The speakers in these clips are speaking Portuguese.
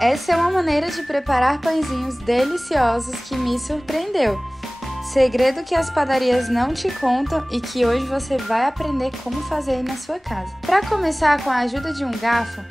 Essa é uma maneira de preparar pãezinhos deliciosos que me surpreendeu. Segredo que as padarias não te contam e que hoje você vai aprender como fazer na sua casa. Para começar, com a ajuda de um garfo,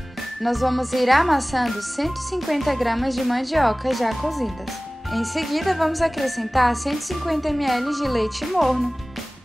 nós vamos ir amassando 150 gramas de mandioca já cozidas. Em seguida, vamos acrescentar 150 ml de leite morno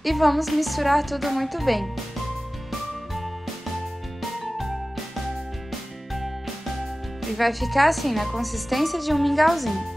e vamos misturar tudo muito bem. E vai ficar assim, na consistência de um mingauzinho.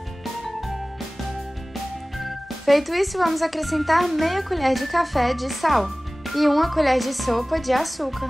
Feito isso, vamos acrescentar meia colher de café de sal e uma colher de sopa de açúcar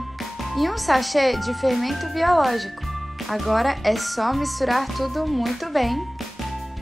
e um sachê de fermento biológico. Agora é só misturar tudo muito bem,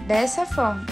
dessa forma.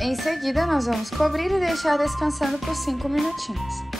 Em seguida, nós vamos cobrir e deixar descansando por 5 minutinhos.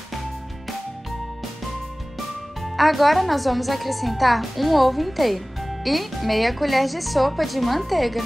Agora nós vamos acrescentar um ovo inteiro e meia colher de sopa de manteiga.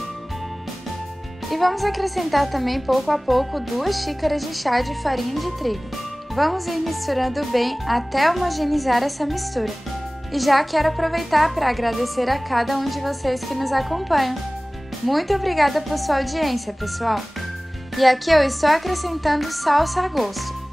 E vamos acrescentar também pouco a pouco duas xícaras de chá de farinha de trigo. Vamos ir misturando bem até homogeneizar essa mistura. E já quero aproveitar para agradecer a cada um de vocês que nos acompanham. Muito obrigada por sua audiência, pessoal! E aqui eu estou acrescentando salsa a gosto.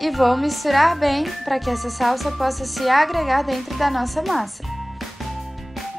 E vou misturar bem para que essa salsa possa se agregar dentro da nossa massa.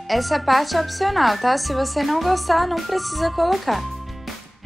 Essa parte é opcional, tá? Se você não gostar, não precisa colocar.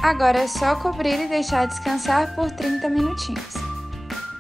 Agora é só cobrir e deixar descansar por 30 minutinhos.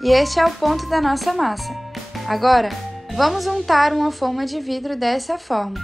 E este é o ponto da nossa massa. Agora, vamos untar uma forma de vidro dessa forma.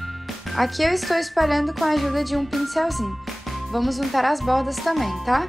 Aqui eu estou espalhando com a ajuda de um pincelzinho. Vamos untar as bordas também, tá?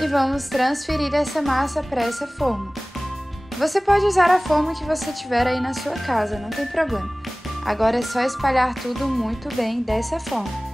E vamos transferir essa massa para essa forma. Você pode usar a forma que você tiver aí na sua casa, não tem problema. Agora é só espalhar tudo muito bem dessa forma.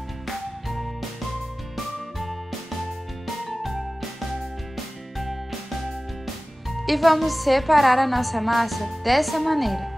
E vamos separar a nossa massa dessa maneira.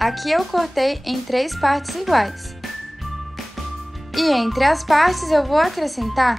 Aqui eu cortei em três partes iguais. E entre as partes eu vou acrescentar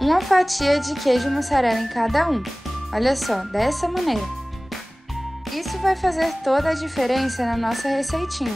uma fatia de queijo mussarela em cada um. Olha só, dessa maneira. Isso vai fazer toda a diferença na nossa receitinha.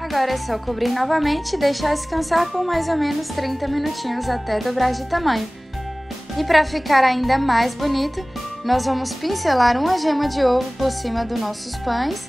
Agora é só cobrir novamente e deixar descansar por mais ou menos 30 minutinhos até dobrar de tamanho. E para ficar ainda mais bonito, nós vamos pincelar uma gema de ovo por cima dos nossos pães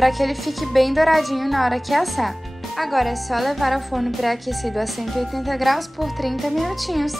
para que ele fique bem douradinho na hora que assar. Agora é só levar ao forno pré-aquecido a 180 graus por 30 minutinhos.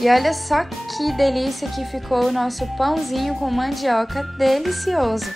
E olha só que delícia que ficou o nosso pãozinho com mandioca delicioso.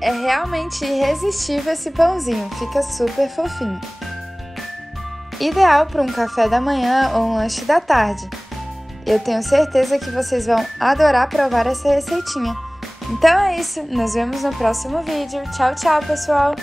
É realmente irresistível esse pãozinho, fica super fofinho. Ideal para um café da manhã ou um lanche da tarde. Eu tenho certeza que vocês vão adorar provar essa receitinha. Então é isso, nos vemos no próximo vídeo. Tchau, tchau, pessoal!